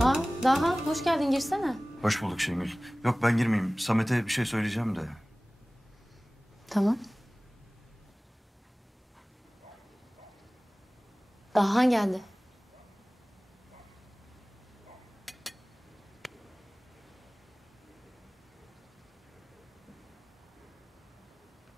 Aa daha hoş geldin girsene. Hoş bulduk Şengül. Yok ben girmeyeyim. Samet'e bir şey söyleyeceğim de. Tamam. Daha geldi.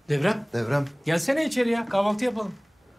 Devrem, Devrem. gelsene içeri ya. Kahvaltı yapalım.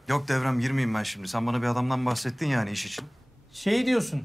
Yok Devrem girmeyeyim ben şimdi. Sen bana bir adamdan bahsettin yani iş için. Şey diyorsun.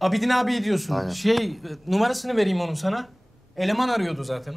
Abidin abi diyorsun. Aynen. Şey, numarasını vereyim onun sana. Eleman arıyordu zaten o.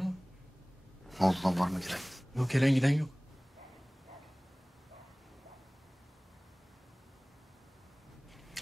Ne oldu lan var mı giren? Yok gelen giden yok.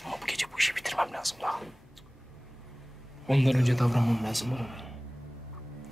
Ama bu gece bu işi bitirmem lazım daha. Ondan önce davranmam lazım oğlum.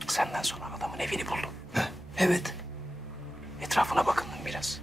Senden sonra adamın evini buldum. Evet. Etrafına bakındım biraz.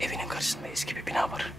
Evinin karşısında eski bir bina var.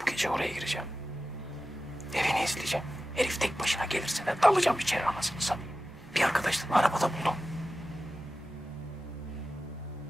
Bu gece oraya gireceğim. Evini izleyeceğim. Herif tek başına gelirse de dalacağım içeri anasını satayım. Bir arkadaşla arabada buldum.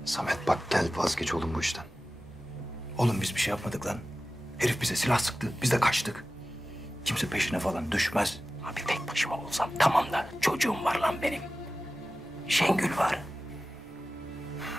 Samet bak gel vazgeç oğlum bu işten. Oğlum biz bir şey yapmadık lan. Herif bize silah sıktı. Biz de kaçtık. Kimse peşine falan düşmez. Abi tek başıma olsam tamam da çocuğum var lan benim. Şengül var.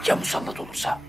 Ya musallat olursa?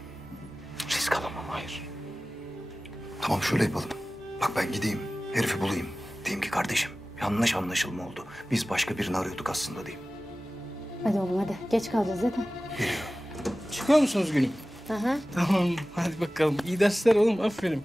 Risk alamam hayır. Tamam şöyle yapalım. Bak ben gideyim. Herifi bulayım. Diyeyim ki kardeşim yanlış anlaşılma oldu. Biz başka birini arıyorduk aslında diyeyim. Hadi oğlum hadi. Geç kalacağız zaten. Geliyor. Çıkıyor musunuz gülüm? Hı hı. Tamam hadi bakalım. İyi dersler oğlum aferin.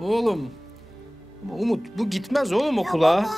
Oğlum. Umut bu gitmez oğlum okula.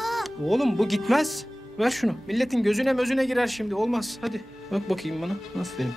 Oğlum bu gitmez. Ver şunu. Milletin gözüne mözüne girer şimdi. Olmaz. Hadi bak bakayım bana. Aferin.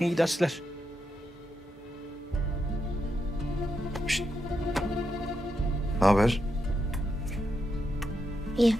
İyi dersler. Ne haber? İyi.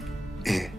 İyi.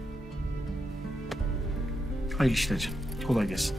Hayırlı işler canım. Kolay gelsin.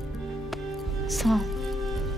Sağ ol.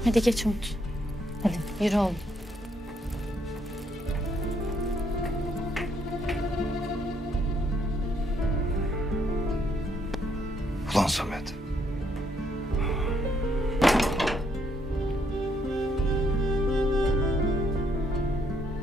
Hadi geç Umut. Hadi yürü oğlum. Ulan Samet.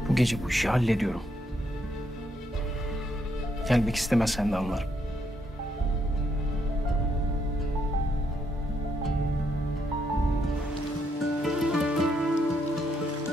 Bu gece bu işi hallediyorum. Gelmek istemezsen de anlarım.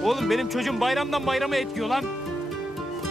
Oğlum benim çocuğum bayramdan bayrama et yiyor lan.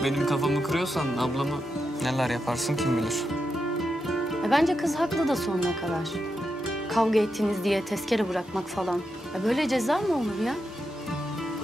Benim kafamı kırıyorsan ablamı neler yaparsın kim bilir. E, bence kız haklı da sonuna kadar. Kavga ettiniz diye tezkere bırakmak falan. E, böyle ceza mı olur ya?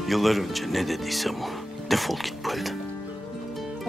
Yıllar önce ne dediysem o. Defol git bu evden.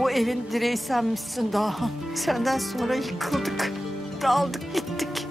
O evin direği senmişsin daha. Senden sonra yıkıldık. Dağıldık gittik.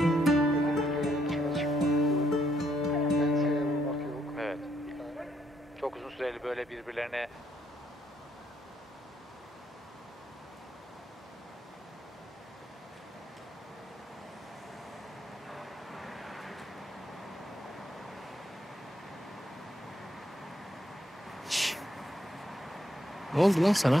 Ne oldu lan sana?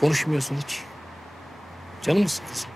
Konuşmuyorsun hiç. Canım mı sıkkın senin?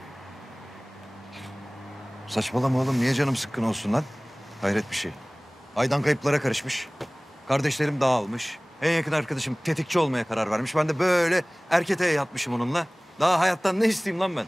Saçmalama oğlum. Niye canım sıkkın olsun lan? Hayret bir şey. Aydan kayıplara karışmış. Kardeşlerim dağılmış. En yakın arkadaşım tetikçi olmaya karar vermiş. Ben de böyle erketeye yatmışım onunla. Daha hayattan ne isteyeyim lan ben?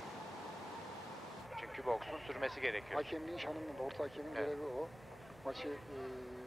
çünkü boksun sürmesi gerekiyor. Hakemliğin şanında orta hakemin görevi o. Maçı e,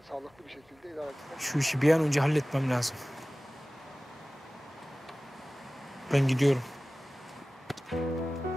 sağlıklı bir şekilde idare etmek. Şu işi bir an önce halletmem lazım. Ben gidiyorum.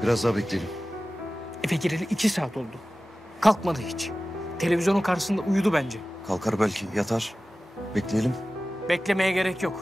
Biraz daha bekleyelim. Eve gireli iki saat oldu. Kalkmadı hiç. Televizyonun karşısında uyudu bence. Kalkar belki yatar. Bekleyelim. Beklemeye gerek yok.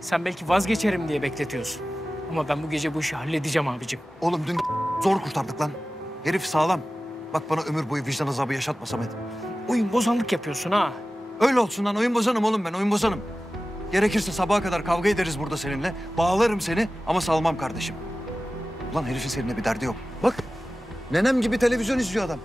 Sen belki vazgeçerim diye bekletiyorsun. Ama ben bu gece bu işi halledeceğim abicim. Oğlum dün zor kurtardık lan. Herif sağlam. Bak bana ömür boyu vicdan azabı yaşatma Samet. Oyun bozanlık yapıyorsun ha. Öyle olsun lan oyun bozanım oğlum ben oyun bozanım. Gerekirse sabaha kadar kavga ederiz burada seninle. Bağlarım seni ama salmam kardeşim. Ulan herifin seninle bir derdi yok. Bak nenem gibi televizyon izliyor adam.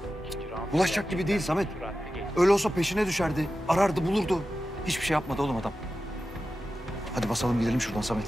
Bulaşacak gibi değil Samet. Öyle olsa peşine düşerdi. Arardı bulurdu. Hiçbir şey yapmadı oğlum adam. Hadi basalım gidelim şuradan Samet.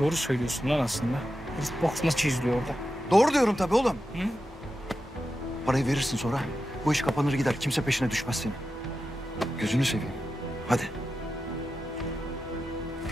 Doğru söylüyorsun lan aslında. Herif boks maçı izliyor orada. Doğru diyorum tabii oğlum. Hı? Parayı verirsin sonra. Bu iş kapanır gider. Kimse peşine düşmez senin. Gözünü seveyim. Hadi.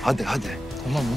Hadi hadi. Tamam mı?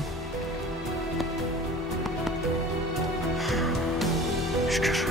Şükür.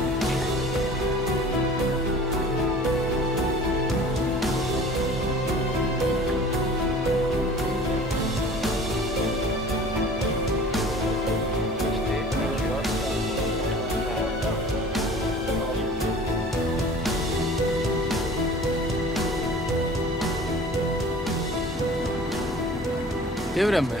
Devrem be.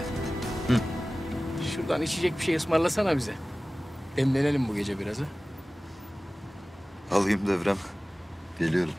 Şuradan içecek bir şey ısmarlasana bize. Demlenelim bu gece biraz ha. Alayım devrem. Geliyorum.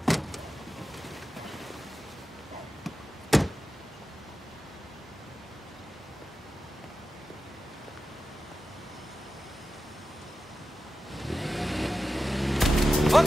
Lan!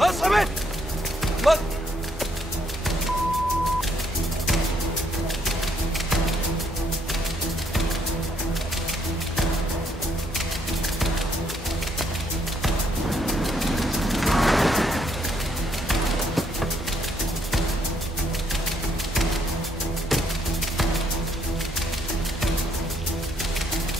Lan Samet!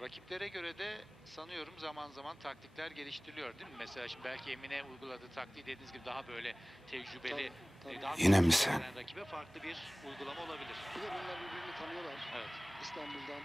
Rakiplere göre de sanıyorum zaman zaman taktikler geliştiriliyor değil mi? Mesela şimdi belki Emine uyguladığı taktiği dediğiniz gibi daha böyle tecrübeli, Tabii, e, tabii. daha Yine mi sen? rakibe farklı bir uygulama olabilir. Bir de bunlar birbirini tanıyorlar. Evet. İstanbul'dan,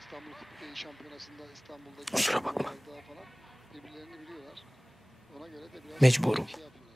İstanbul Şampiyonası'nda İstanbul'daki Kusura bakma. falan birbirlerini biliyorlar. Ona göre de biraz Mecburum. şey yapıyorlar.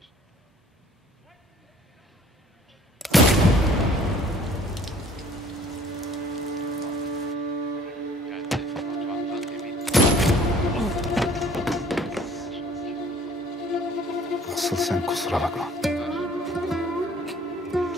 Kusura bakma.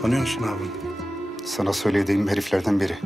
Tanıyor musun abi? Sana söylediğim heriflerden biri.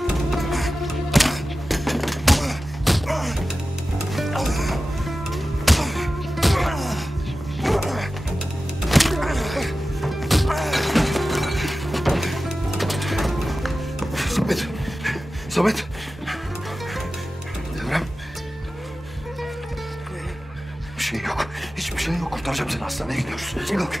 Şey yok. Hiçbir şey yok. Kurtaracağım seni. Hastaneye gidiyoruz. Kalk.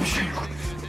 Bir şey yok.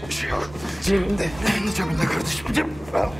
Bir şey yok. Cebimde. Ne cebinde kardeşim? Cebim. Mesela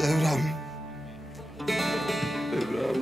Devrem. Devrem.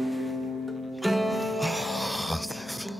Ah, devrem.